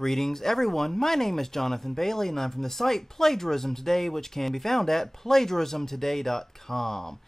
Greetings, everyone. My name is Jonathan Bailey, and I'm from the site Plagiarism Today, which can be found at plagiarismtoday.com.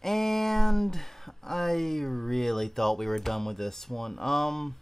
And I really thought we were done with this one. Um,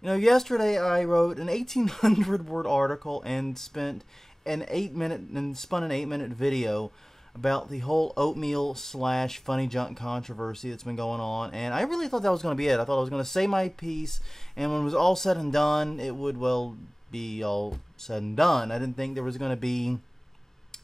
you know, yesterday I wrote an 1800 word article and spent an eight minute and spun an eight minute video about the whole oatmeal slash funny junk controversy that's been going on, and I really thought that was going to be it. I thought I was going to say my piece, and when it was all said and done, it would well be all said and done. I didn't think there was going to be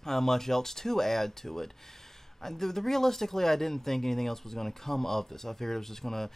uh, much else to add to it. I, the, the, realistically, I didn't think anything else was going to come of this. I figured it was just going to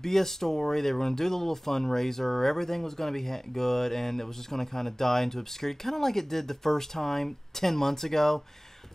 be a story. They were going to do the little fundraiser. Everything was going to be ha- good, and it was just going to kind of die into obscurity, kind of like it did the first time ten months ago.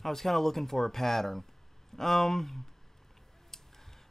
I was kind of looking for a pattern. Um,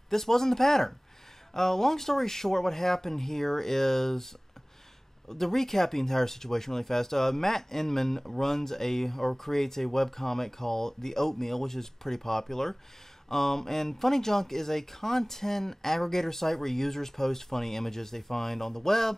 this wasn't the pattern. Uh, long story short, what happened here is to recap the entire situation really fast. Uh, Matt Inman runs a or creates a web comic called The Oatmeal, which is pretty popular. Um, and Funny Junk is a content aggregator site where users post funny images they find on the web.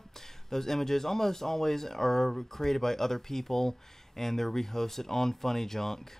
Those images almost always are created by other people and they're rehosted on Funny Junk.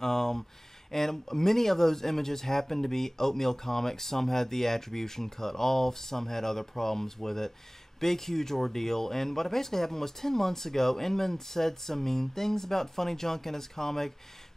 Um, and many of those images happened to be oatmeal comics. Some had the attribution cut off, some had other problems with it. Big, huge ordeal. And what basically happened was 10 months ago, Inman said some mean things about Funny Junk in his comic.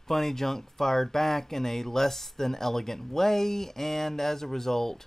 Funny Junk fired back in a less than elegant way, and as a result,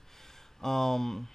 um,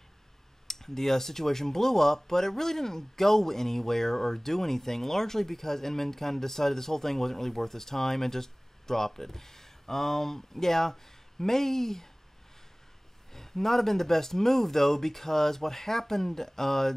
the uh, situation blew up, but it really didn't go anywhere or do anything, largely because Inman kind of decided this whole thing wasn't really worth his time and just dropped it. Um, yeah, may not have been the best move though, because what happened uh,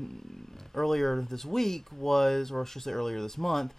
earlier this week was, or I should say earlier this month,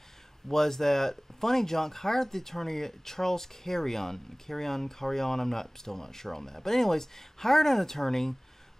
was that Funny Junk hired the attorney Charles Carreon. Carreon, Carreon, I'm not still not sure on that. But anyways, hired an attorney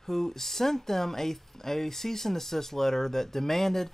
who sent them a a cease and desist letter that demanded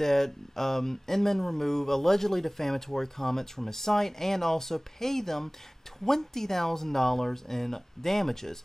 that um, Inman remove allegedly defamatory comments from his site and also pay them $20,000 in damages.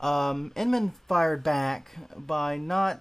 Um, Inman fired back by not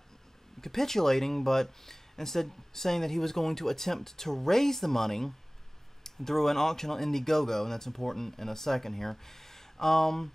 capitulating, but instead saying that he was going to attempt to raise the money through an auction on Indiegogo, and that's important in a second here. Um,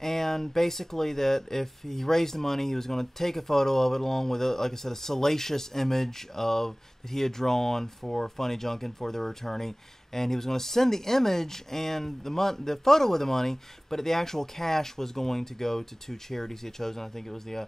and basically that if he raised the money, he was going to take a photo of it along with, a, like I said, a salacious image of that he had drawn for Funny Junkin for their attorney, and he was going to send the image and the mon- the photo of the money, but the actual cash was going to go to two charities he had chosen. I think it was the uh,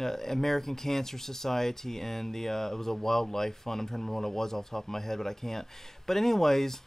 uh, American Cancer Society and the uh, it was a wildlife fund. I'm trying to remember what it was off the top of my head, but I can't. But anyways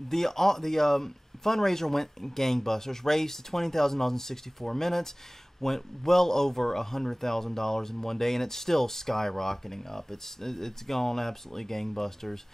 the uh, the um, fundraiser went gangbusters, raised to twenty thousand dollars in sixty four minutes, went well over hundred thousand dollars in one day, and it's still skyrocketing up. It's it's gone absolutely gangbusters,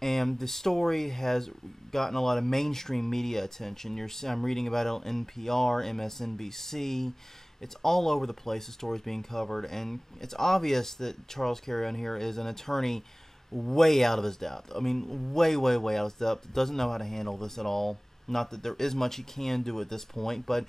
and the story has gotten a lot of mainstream media attention. You're I'm reading about it on NPR, MSNBC. It's all over the place. The story's being covered, and it's obvious that Charles Carreon here is an attorney way out of his depth. I mean, way, way, way out of his depth. Doesn't know how to handle this at all. Not that there is much he can do at this point, but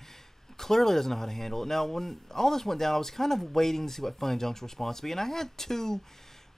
clearly doesn't know how to handle it. Now, when all this went down, I was kind of waiting to see what Funny Junk's response would be, and I had two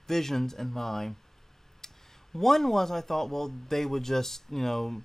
visions in mind. One was I thought, well, they would just, you know,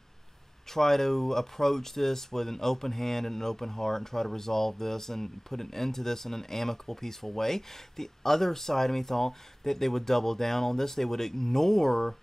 try to approach this with an open hand and an open heart and try to resolve this and put an end to this in an amicable, peaceful way. The other side of me thought that they would double down on this. They would ignore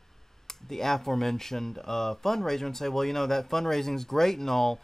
the aforementioned uh, fundraiser and say, well, you know, that fundraising is great and all,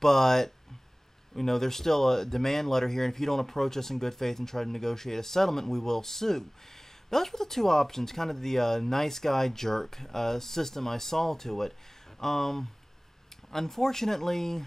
but you know, there's still a demand letter here, and if you don't approach us in good faith and try to negotiate a settlement, we will sue. Those were the two options, kind of the uh, nice guy jerk uh, system I saw to it. Um, Unfortunately,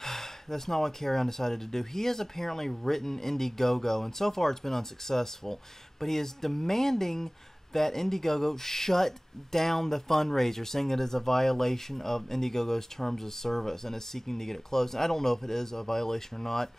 that's not what Carreon decided to do. He has apparently written Indiegogo, and so far it's been unsuccessful. But he is demanding that Indiegogo shut down the fundraiser, saying it is a violation of Indiegogo's terms of service and is seeking to get it closed. I don't know if it is a violation or not.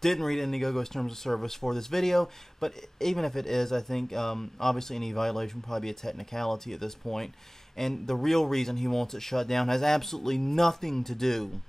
Didn't read Indiegogo's terms of service for this video, but even if it is, I think um, obviously any violation would probably be a technicality at this point. point and the real reason he wants it shut down has absolutely nothing to do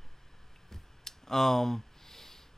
um,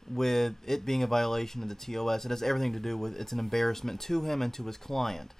with it being a violation of the TOS. It has everything to do with it's an embarrassment to him and to his client.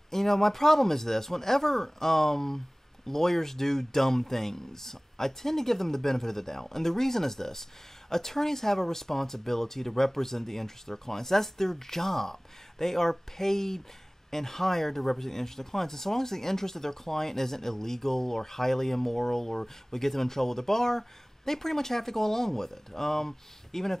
You know, my problem is this: whenever um, lawyers do dumb things, I tend to give them the benefit of the doubt, and the reason is this: attorneys have a responsibility to represent the interests of their clients. That's their job. They are paid and hired to represent the interests of their clients. And so long as the interest of their client isn't illegal or highly immoral or would get them in trouble with the bar, they pretty much have to go along with it. Um, even if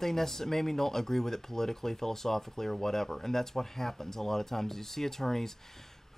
they maybe don't agree with it politically, philosophically, or whatever. And that's what happens a lot of times. You see attorneys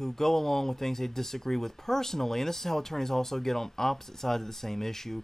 who go along with things they disagree with personally, and this is how attorneys also get on opposite sides of the same issue,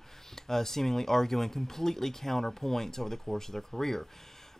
uh, seemingly arguing completely counter points over the course of their career.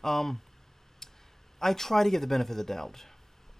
Um, I try to give the benefit of the doubt,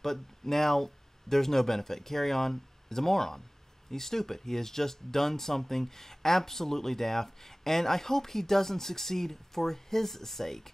but now there's no benefit. Carreon is a moron. He's stupid. He has just done something absolutely daft, and I hope he doesn't succeed for his sake.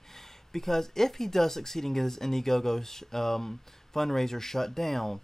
Because if he does succeed and get his Indiegogo um, fundraiser shut down,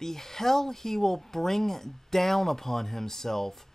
the hell he will bring down upon himself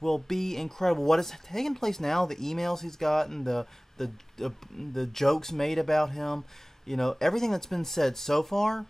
will be incredible. What is taking place now, the emails he's gotten, the the the, the jokes made about him, you know, everything that's been said so far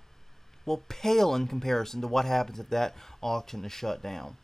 will pale in comparison to what happens if that auction is shut down.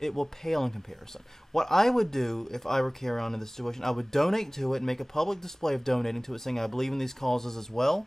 It will pale in comparison. What I would do if I were Carreon in this situation, I would donate to it and make a public display of donating to it, saying I believe in these causes as well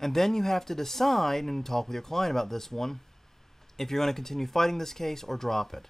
and then you have to decide and talk with your client about this one if you're going to continue fighting this case or drop it.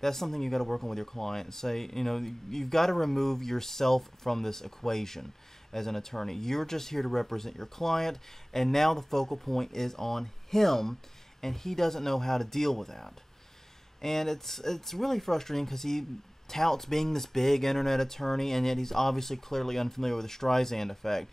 That's something you've got to work on with your client. And say, you know, you've got to remove yourself from this equation as an attorney. You're just here to represent your client, and now the focal point is on him, and he doesn't know how to deal with that. And it's it's really frustrating because he touts being this big internet attorney, and yet he's obviously clearly unfamiliar with the Streisand effect.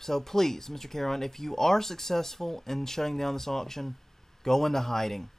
So please, Mr. Carreon, if you are successful in shutting down this auction, go into hiding.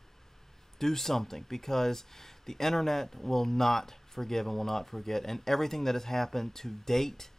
Do something because the internet will not forgive and will not forget, and everything that has happened to date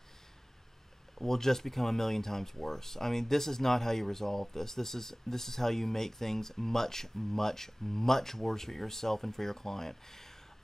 will just become a million times worse. I mean, this is not how you resolve this. This is this is how you make things much, much, much worse for yourself and for your client.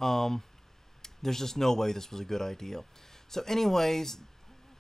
Um, there's just no way this was a good idea. So, anyways,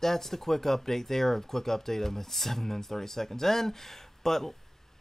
that's the quick update there. A quick update. I'm at seven minutes thirty seconds in, but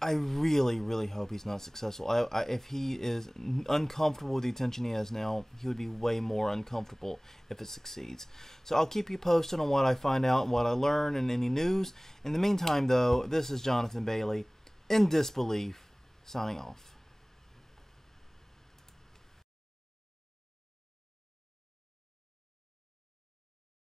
I really, really hope he's not successful. I, I, if he is uncomfortable with the attention he has now, he would be way more uncomfortable if it succeeds. So I'll keep you posted on what I find out, and what I learn, and any news. In the meantime, though, this is Jonathan Bailey in disbelief, signing off.